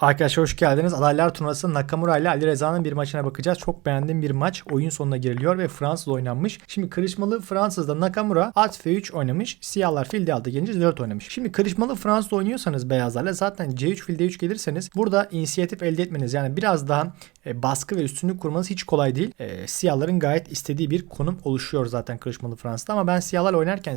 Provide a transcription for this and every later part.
Arkadaşlar hoş geldiniz. Adaylar turnuvası Nakamura ile Ali Reza'nın bir maçına bakacağız. Çok beğendiğim bir maç. Oyun sonuna giriliyor ve Fransız oynanmış. Şimdi kırışmalı Fransız'da Nakamura at F3 oynamış. Siyahlar fil D6 gelince C4 oynamış. Şimdi kırışmalı Fransız oynuyorsanız beyazlarla zaten C3 fil D3 gelirseniz burada inisiyatif elde etmeniz yani biraz daha e, baskı ve üstünlük kurmanız hiç kolay değil. E, siyahların gayet istediği bir konum oluşuyor zaten kırışmalı Fransız'da ama ben siyahlar oynarken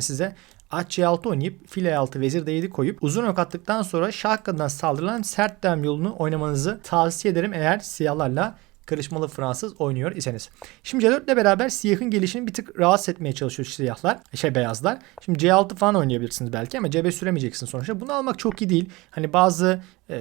size at C6 oynayıp file E6 vezir D7 koyup uzun ok attıktan sonra şah hakkından saldırılan sert dem yolunu oynamanızı tavsiye ederim eğer siyahlarla karışmalı Fransız oynuyor iseniz. Şimdi C4 ile beraber siyahın gelişini bir tık rahatsız etmeye çalışıyor siyahlar. Şey beyazlar. Şimdi C6 falan oynayabilirsiniz belki ama C5 süremeyeceksin sonuçta. Bunu almak çok iyi değil. Hani bazı e,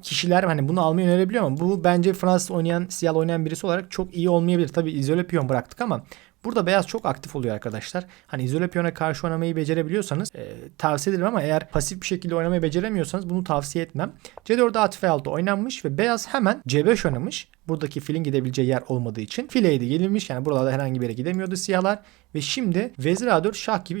kişiler hani bunu almayı önerebiliyor ama bu bence Fransız oynayan, siyah oynayan birisi olarak çok iyi olmayabilir. Tabi izole piyon bıraktık ama Burada beyaz çok aktif oluyor arkadaşlar. Hani izole piyona karşı oynamayı becerebiliyorsanız e, tavsiye ederim ama eğer pasif bir şekilde oynamayı beceremiyorsanız bunu tavsiye etmem. C4'de at F6 oynanmış ve beyaz hemen C5 oynamış. Buradaki filin gidebileceği yer olmadığı için fileye de gelinmiş. Yani buralarda herhangi bir yere gidemiyordu siyahlar. Ve şimdi vezir A4 şah gibi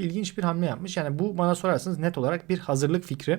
ilginç bir hamle yapmış. Yani bu bana sorarsanız net olarak bir hazırlık fikri.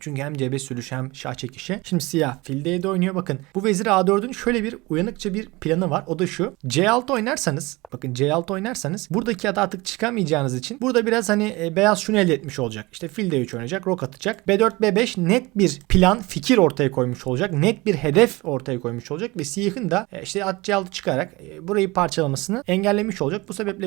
Çünkü hem C5 sürüşü hem şah çekişi. Şimdi siyah fil D7 oynuyor. Bakın bu vezir A4'ün şöyle bir uyanıkça bir planı var. O da şu. C6 oynarsanız bakın C6 oynarsanız buradaki adı artık çıkamayacağınız için burada biraz hani e, beyaz şunu elde etmiş olacak. İşte fil D3 oynayacak. Rok atacak. B4 B5 net bir plan fikir ortaya koymuş olacak. Net bir hedef ortaya koymuş olacak ve siyahın da e, işte at C6 çıkarak e, burayı parçalamasını engellemiş olacak. Bu sebeple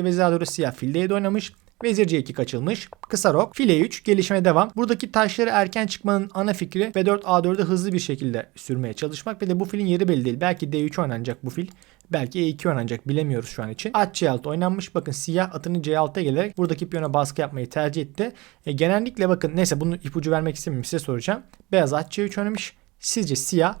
A4'ü siyah fil D7 oynamış. Vezir C2 kaçılmış. Kısa rok. File 3. Gelişime devam. Buradaki taşları erken çıkmanın ana fikri B4 A4'e hızlı bir şekilde sürmeye çalışmak. Ve de bu filin yeri belli değil. Belki D3 oynanacak bu fil. Belki E2 oynanacak bilemiyoruz şu an için. At C6 oynanmış. Bakın siyah atını C6'ya gelerek buradaki piyona baskı yapmayı tercih etti. E, genellikle bakın neyse bunu ipucu vermek istemiyorum size soracağım. Beyaz at C3 oynamış. Sizce siyah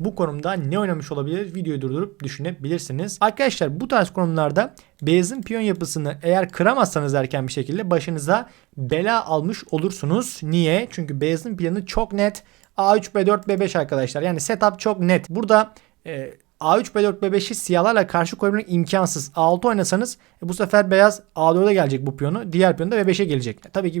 bu konumda ne oynamış olabilir? Videoyu durdurup düşünebilirsiniz. Arkadaşlar bu tarz konumlarda beyazın piyon yapısını eğer kıramazsanız erken bir şekilde başınıza bela almış olursunuz. Niye? Çünkü beyazın planı çok net. A3, B4, B5 arkadaşlar. Yani setup çok net. Burada e, A3, B4, B5'i siyahlarla karşı koyabilmek imkansız. A6 oynasanız e, bu sefer beyaz A4'e gelecek bu piyonu. Diğer piyon da B5'e gelecek. E, tabii ki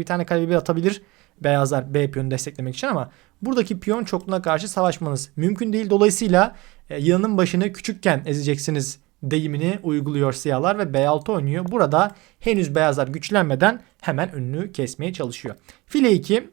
bir tane kale bir atabilir beyazlar B piyonu desteklemek için ama buradaki piyon çokluğuna karşı savaşmanız mümkün değil. Dolayısıyla e, yanın başını küçükken ezeceksiniz deyimini uyguluyor siyahlar ve B6 oynuyor. Burada henüz beyazlar güçlenmeden hemen önünü kesmeye çalışıyor. File 2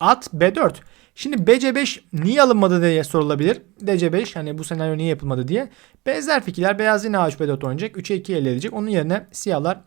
at B4. Şimdi BC5 niye alınmadı diye sorulabilir. DC5 hani bu senaryo niye yapılmadı diye. Benzer fikirler beyaz yine A3 B4 oynayacak. 3'e 2 elde edecek. Onun yerine siyahlar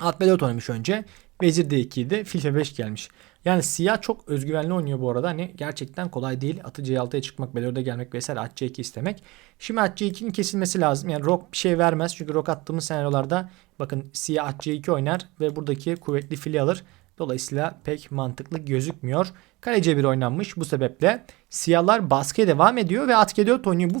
at B4 oynamış önce. Vezir D2 idi. Fil F5 gelmiş. Yani siyah çok özgüvenli oynuyor bu arada. Hani gerçekten kolay değil. Atı C6'ya çıkmak, B4'e gelmek vesaire at C2 istemek. Şimdi at C2'nin kesilmesi lazım. Yani rok bir şey vermez. Çünkü rok attığımız senaryolarda bakın siyah at C2 oynar ve buradaki kuvvetli fili alır. Dolayısıyla pek mantıklı gözükmüyor. Kale C1 oynanmış. Bu sebeple siyahlar baskıya devam ediyor ve at G4 oynuyor. Bu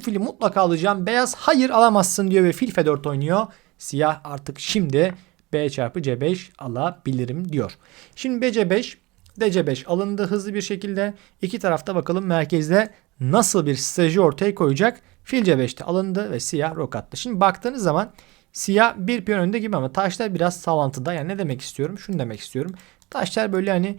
fili mutlaka alacağım. Beyaz hayır alamazsın diyor ve fil F4 oynuyor. Siyah artık şimdi B çarpı C5 alabilirim diyor. Şimdi BC5 DC5 alındı hızlı bir şekilde. İki tarafta bakalım merkezde nasıl bir strateji ortaya koyacak. Fil C5'te alındı ve siyah rok attı. Şimdi baktığınız zaman siyah bir piyon önde gibi ama taşlar biraz sallantıda. Yani ne demek istiyorum? Şunu demek istiyorum. Taşlar böyle hani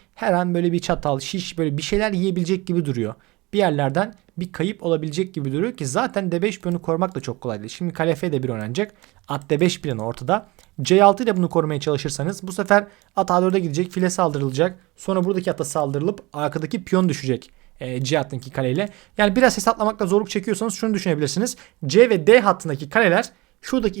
her an böyle bir çatal, şiş böyle bir şeyler yiyebilecek gibi duruyor. Bir yerlerden bir kayıp olabilecek gibi duruyor ki zaten D5 piyonu korumak da çok kolay değil. Şimdi kale F de bir oynanacak. At D5 planı ortada. C6 ile bunu korumaya çalışırsanız bu sefer at A4'e gidecek. File saldırılacak. Sonra buradaki ata saldırılıp arkadaki piyon düşecek. E, C hattındaki kaleyle. Yani biraz hesaplamakta zorluk çekiyorsanız şunu düşünebilirsiniz. C ve D hattındaki kaleler şuradaki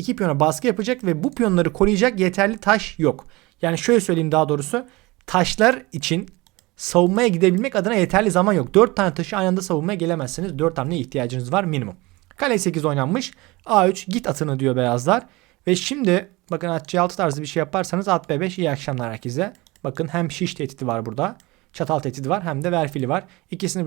iki piyona baskı yapacak ve bu piyonları koruyacak yeterli taş yok. Yani şöyle söyleyeyim daha doğrusu. Taşlar için savunmaya gidebilmek adına yeterli zaman yok. 4 tane taşı aynı anda savunmaya gelemezsiniz. 4 hamle ihtiyacınız var minimum. Kale 8 oynanmış. A3 git atını diyor beyazlar. Ve şimdi bakın at C6 tarzı bir şey yaparsanız at B5 iyi akşamlar herkese. Bakın hem şiş tehdidi var burada. Çatal tehdidi var hem de ver fili var. İkisini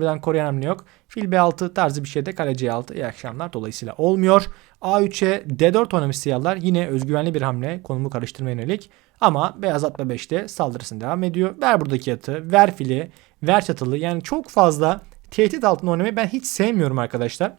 birden koruyan hamle yok. Fil B6 tarzı bir şeyde kale C6 iyi akşamlar dolayısıyla olmuyor. A3'e D4 oynamış siyahlar yine özgüvenli bir hamle konumu karıştırmaya yönelik. Ama beyaz at B5'te saldırısını devam ediyor. Ver buradaki atı, ver fili, ver çatalı. Yani çok fazla tehdit altında oynamayı ben hiç sevmiyorum arkadaşlar.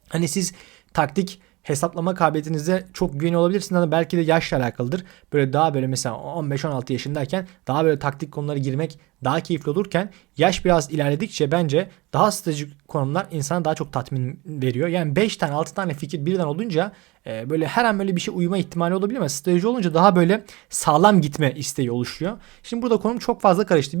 Hani siz taktik hesaplama kabiliyetinize çok güveniyor olabilirsiniz ama belki de yaşla alakalıdır. Böyle daha böyle mesela 15-16 yaşındayken daha böyle taktik konulara girmek daha keyifli olurken yaş biraz ilerledikçe bence daha stratejik konumlar insana daha çok tatmin veriyor. Yani 5 tane 6 tane fikir birden olunca e, böyle her an böyle bir şey uyuma ihtimali olabilir ama strateji olunca daha böyle sağlam gitme isteği oluşuyor. Şimdi burada konum çok fazla karıştı.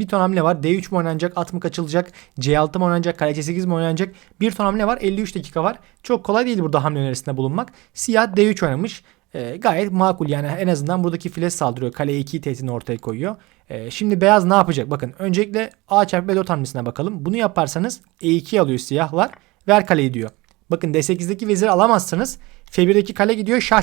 Bir ton hamle var. D3 mi oynanacak? At mı kaçılacak? C6 mı oynanacak? Kale C8 mi oynanacak? Bir ton hamle var. 53 dakika var. Çok kolay değil burada hamle önerisinde bulunmak. Siyah D3 oynamış. E, gayet makul yani en azından buradaki file saldırıyor. Kale 2 tehditini ortaya koyuyor. E, şimdi beyaz ne yapacak? Bakın öncelikle A çarpı B4 hamlesine bakalım. Bunu yaparsanız E2 alıyor siyahlar. Ver kaleyi diyor. Bakın D8'deki veziri alamazsınız. F1'deki kale gidiyor. Şah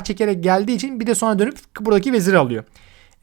çekerek geldiği için bir de sonra dönüp buradaki veziri alıyor.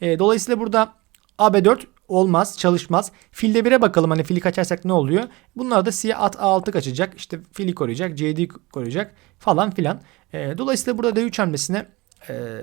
E, dolayısıyla burada AB4 olmaz, çalışmaz. Filde 1'e bakalım hani fili kaçarsak ne oluyor? Bunlar da siyah at A6 kaçacak. İşte fili koruyacak, C7 koruyacak falan filan. E, dolayısıyla burada D3 hamlesine e,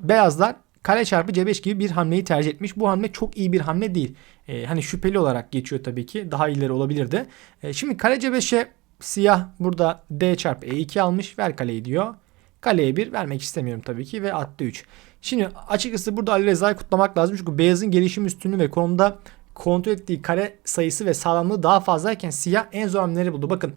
beyazlar kale çarpı C5 gibi bir hamleyi tercih etmiş. Bu hamle çok iyi bir hamle değil. E, hani şüpheli olarak geçiyor tabii ki. Daha ileri olabilirdi. E, şimdi kale C5'e siyah burada D çarpı E2 almış. Ver kaleyi diyor. Kaleye 1 vermek istemiyorum tabii ki ve attı 3. Şimdi açıkçası burada Ali Reza'yı kutlamak lazım. Çünkü beyazın gelişim üstünlüğü ve konumda kontrol ettiği kare sayısı ve sağlamlığı daha fazlayken siyah en zor hamleleri buldu. Bakın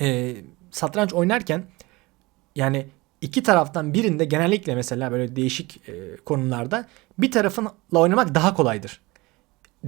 e, satranç oynarken yani iki taraftan birinde genellikle mesela böyle değişik e, konumlarda bir tarafınla oynamak daha kolaydır.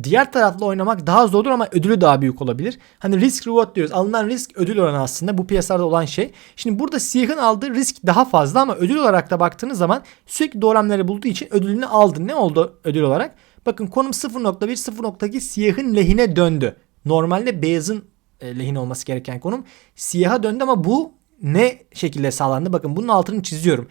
Diğer tarafla oynamak daha zordur ama ödülü daha büyük olabilir. Hani risk reward diyoruz. Alınan risk ödül oranı aslında bu piyasalarda olan şey. Şimdi burada siyahın aldığı risk daha fazla ama ödül olarak da baktığınız zaman sürekli doğru hamleleri bulduğu için ödülünü aldı. Ne oldu ödül olarak? Bakın konum 0.1 0.2 siyahın lehine döndü. Normalde beyazın e, lehine olması gereken konum siyaha döndü ama bu ne şekilde sağlandı? Bakın bunun altını çiziyorum.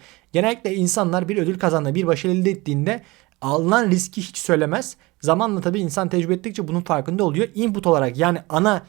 Genellikle insanlar bir ödül kazandığı, bir başarı elde ettiğinde alınan riski hiç söylemez. Zamanla tabii insan tecrübe ettikçe bunun farkında oluyor. Input olarak yani ana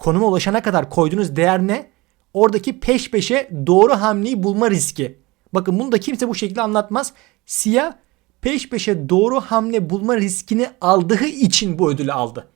konuma ulaşana kadar koyduğunuz değer ne? Oradaki peş peşe doğru hamleyi bulma riski. Bakın bunu da kimse bu şekilde anlatmaz. Siyah peş peşe doğru hamle bulma riskini aldığı için bu ödülü aldı.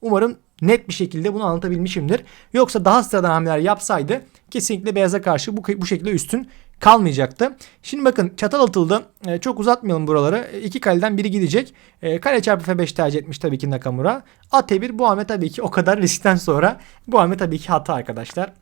Umarım net bir şekilde bunu anlatabilmişimdir. Yoksa daha sıradan hamleler yapsaydı kesinlikle beyaza karşı bu, bu şekilde üstün kalmayacaktı. Şimdi bakın çatal atıldı. E, çok uzatmayalım buraları. E, iki kaleden biri gidecek. E, kale çarpı F5 tercih etmiş tabii ki Nakamura. At E1 bu hamle tabii ki o kadar riskten sonra bu hamle tabii ki hata arkadaşlar.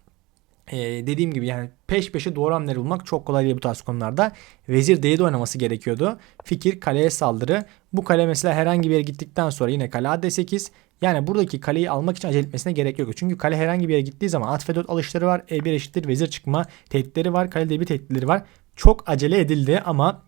Ee, dediğim gibi yani peş peşe doğru hamleleri bulmak çok kolay değil bu tarz konularda. Vezir D'de oynaması gerekiyordu. Fikir kaleye saldırı. Bu kale mesela herhangi bir yere gittikten sonra yine kale D8. Yani buradaki kaleyi almak için acele etmesine gerek yok. Çünkü kale herhangi bir yere gittiği zaman at F4 alışları var. E1 eşittir vezir çıkma tehditleri var. Kale D1 tehditleri var. Çok acele edildi ama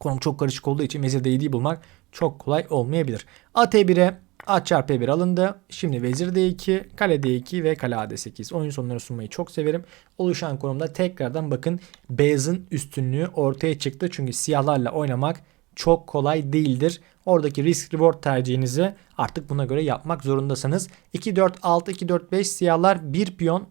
konum çok karışık olduğu için vezir D7'yi bulmak çok kolay olmayabilir. At E1'e At çarpı E1 alındı. Şimdi vezir D2, kale D2 ve kale AD8. Oyun sonları sunmayı çok severim. Oluşan konumda tekrardan bakın beyazın üstünlüğü ortaya çıktı. Çünkü siyahlarla oynamak çok kolay değildir. Oradaki risk reward tercihinizi artık buna göre yapmak zorundasınız. 2 4 6 2 4 5 siyahlar 1 piyon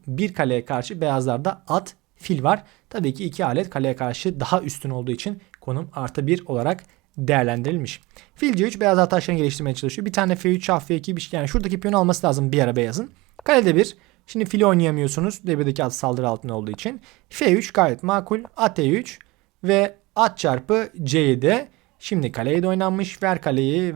1 kaleye karşı beyazlarda at fil var. Tabii ki iki alet kaleye karşı daha üstün olduğu için konum artı 1 olarak değerlendirilmiş. Fil C3 beyaz taşlarını geliştirmeye çalışıyor. Bir tane F3 şah F2 bir. Yani şuradaki piyonu alması lazım bir ara beyazın. Kalede bir. Şimdi fili oynayamıyorsunuz. Debirdeki at saldırı altında olduğu için. F3 gayet makul. At E3 ve at çarpı C7. Şimdi kaleye de oynanmış. Ver kaleyi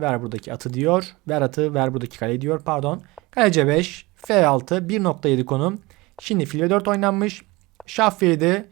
ver buradaki atı diyor. Ver atı ver buradaki kaleyi diyor pardon. Kale C5 F6 1.7 konum. Şimdi fil 4 oynanmış. Şah F7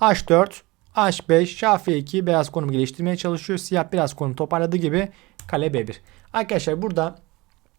H4 H5, şah F2 beyaz konumu geliştirmeye çalışıyor. Siyah biraz konum toparladığı gibi kale B1. Arkadaşlar burada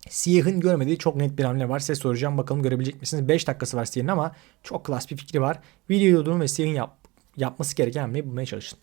siyahın görmediği çok net bir hamle var. Size soracağım bakalım görebilecek misiniz? 5 dakikası var siyahın ama çok klas bir fikri var. Videoyu durdurun ve siyahın yap, yapması gereken hamleyi bulmaya çalışın.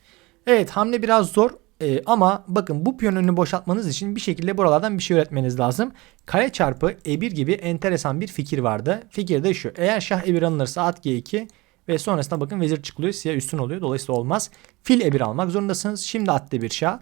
Evet hamle biraz zor. Ee, ama bakın bu piyon önünü boşaltmanız için bir şekilde buralardan bir şey öğretmeniz lazım. Kare çarpı E1 gibi enteresan bir fikir vardı. Fikir de şu. Eğer şah E1 alınırsa at G2 ve sonrasında bakın vezir çıkılıyor. Siyah üstün oluyor. Dolayısıyla olmaz. Fil e1 almak zorundasınız. Şimdi at d1 şah.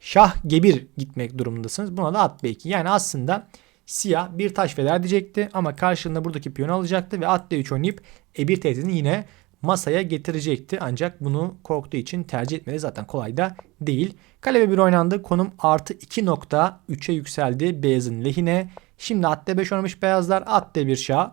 Şah g1 gitmek durumundasınız. Buna da at b2. Yani aslında siyah bir taş feda edecekti. Ama karşılığında buradaki piyonu alacaktı. Ve at d3 oynayıp e1 tehdidini yine masaya getirecekti. Ancak bunu korktuğu için tercih etmeli zaten kolay da değil. Kale b1 oynandı. Konum artı 2.3'e yükseldi beyazın lehine. Şimdi at d5 oynamış beyazlar. At d1 şah.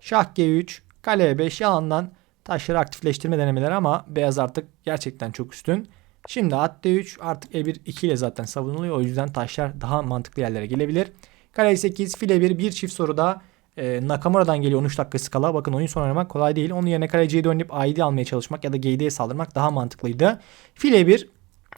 Şah g3. Kale e5 yalandan Taşları aktifleştirme denemeleri ama beyaz artık gerçekten çok üstün. Şimdi at D3 artık E1 2 ile zaten savunuluyor. O yüzden taşlar daha mantıklı yerlere gelebilir. Kale 8, file 1, bir çift soruda e, Nakamura'dan geliyor 13 dakika skala. Bakın oyun sonu oynamak kolay değil. Onun yerine kale C7 oynayıp ID almaya çalışmak ya da GD'ye saldırmak daha mantıklıydı. File 1,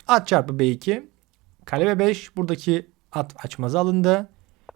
at çarpı B2. Kale B5, buradaki at açmazı alındı.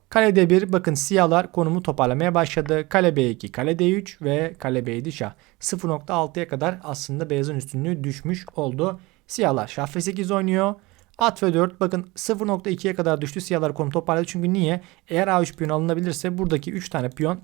Kale D1 bakın siyahlar konumu toparlamaya başladı. Kale B2, kale D3 ve kale B7 şah. 0.6'ya kadar aslında beyazın üstünlüğü düşmüş oldu. Siyahlar şah F8 oynuyor. At F4 bakın 0.2'ye kadar düştü siyahlar konu toparladı. Çünkü niye? Eğer A3 piyon alınabilirse buradaki 3 tane piyon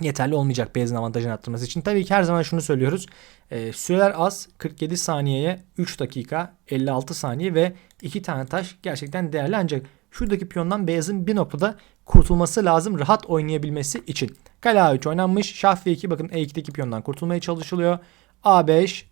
yeterli olmayacak beyazın avantajını arttırması için. Tabii ki her zaman şunu söylüyoruz. E, süreler az. 47 saniyeye 3 dakika 56 saniye ve 2 tane taş gerçekten değerli ancak şuradaki piyondan beyazın bir noktada kurtulması lazım rahat oynayabilmesi için. Kale A3 oynanmış. Şah F2 bakın E2'deki piyondan kurtulmaya çalışılıyor. A5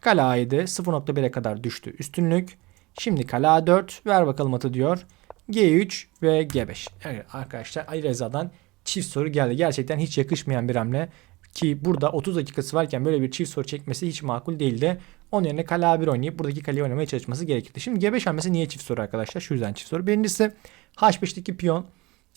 kale A7 0.1'e kadar düştü üstünlük. Şimdi kale A4 ver bakalım atı diyor. G3 ve G5. Evet arkadaşlar Ali Reza'dan çift soru geldi. Gerçekten hiç yakışmayan bir hamle. Ki burada 30 dakikası varken böyle bir çift soru çekmesi hiç makul değildi. Onun yerine kale A1 oynayıp buradaki kaleyi oynamaya çalışması gerekirdi. Şimdi G5 hamlesi niye çift soru arkadaşlar? Şu yüzden çift soru. Birincisi H5'teki piyon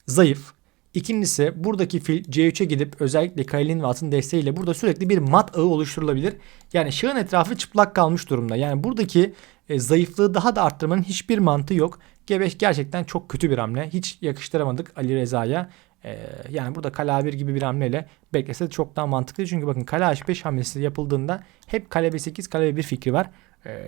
zayıf. İkincisi buradaki fil C3'e gidip özellikle kalenin ve atın desteğiyle burada sürekli bir mat ağı oluşturulabilir. Yani şahın etrafı çıplak kalmış durumda. Yani buradaki e, zayıflığı daha da arttırmanın hiçbir mantığı yok. G5 gerçekten çok kötü bir hamle. Hiç yakıştıramadık Ali Reza'ya. Ee, yani burada kale A1 gibi bir hamleyle beklese de çok daha mantıklı. Çünkü bakın kale H5 hamlesi yapıldığında hep kale B8 kale B1 fikri var. Ee,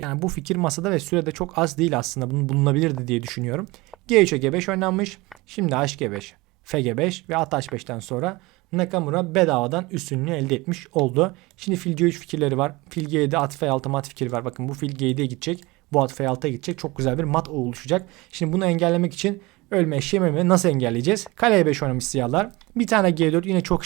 yani bu fikir masada ve sürede çok az değil aslında. Bunun bulunabilirdi diye düşünüyorum. G3'e G5 oynanmış. Şimdi HG5, FG5 ve at H5'ten sonra Nakamura bedavadan üstünlüğü elde etmiş oldu. Şimdi fil G3 fikirleri var. Fil G7 at F6 mat fikri var. Bakın bu fil G7'ye gidecek. Bu at F6'ya gidecek. Çok güzel bir mat oluşacak. Şimdi bunu engellemek için ölme şememi nasıl engelleyeceğiz? Kale E5 oynamış siyahlar. Bir tane G4 yine çok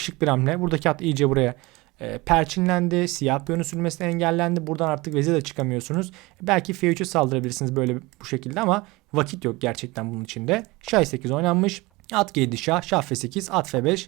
şık bir hamle. Buradaki at iyice buraya e, perçinlendi. Siyah piyonu sürmesi engellendi. Buradan artık vezir de çıkamıyorsunuz. Belki F3'e saldırabilirsiniz böyle bu şekilde ama vakit yok gerçekten bunun içinde. Şah 8 oynanmış. At G7 şah. Şah F8. At F5.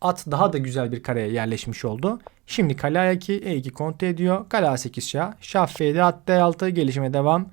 At daha da güzel bir kareye yerleşmiş oldu. Şimdi kale A2, E2 kontrol ediyor. Kale A8 şah. Şah F7, at D6 gelişime devam.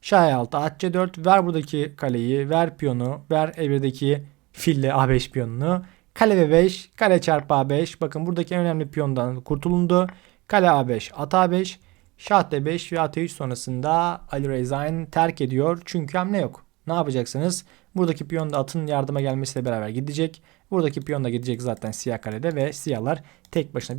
Şah E6, at C4. Ver buradaki kaleyi, ver piyonu, ver E1'deki fille A5 piyonunu. Kale B5, kale çarpı A5. Bakın buradaki en önemli piyondan kurtulundu. Kale A5, at A5. Şah D5 ve at E3 sonrasında Ali Rezain terk ediyor. Çünkü hamle yok. Ne yapacaksınız? Buradaki piyon da atın yardıma gelmesiyle beraber gidecek. Buradaki piyon da gidecek zaten siyah kalede ve siyahlar tek başına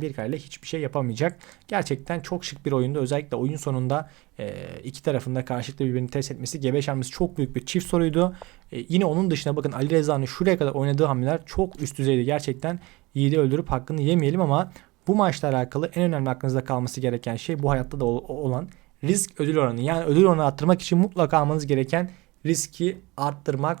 bir kareyle hiçbir şey yapamayacak. Gerçekten çok şık bir oyundu. Özellikle oyun sonunda e, iki tarafında karşılıklı birbirini test etmesi. G5 hamlesi çok büyük bir çift soruydu. E, yine onun dışında bakın Ali Reza'nın şuraya kadar oynadığı hamleler çok üst düzeydi. Gerçekten yiğidi öldürüp hakkını yemeyelim ama bu maçla alakalı en önemli aklınızda kalması gereken şey bu hayatta da olan risk ödül oranı. Yani ödül oranı arttırmak için mutlaka almanız gereken riski arttırmak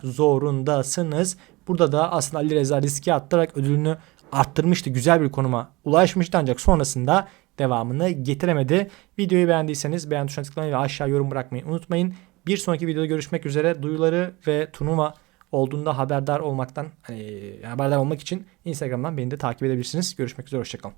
zorundasınız. Burada da aslında Ali Reza riski arttırarak ödülünü arttırmıştı. Güzel bir konuma ulaşmıştı ancak sonrasında devamını getiremedi. Videoyu beğendiyseniz beğen tuşuna tıklamayı ve aşağı yorum bırakmayı unutmayın. Bir sonraki videoda görüşmek üzere. Duyuları ve turnuva olduğunda haberdar olmaktan hani, haberdar olmak için Instagram'dan beni de takip edebilirsiniz. Görüşmek üzere hoşçakalın.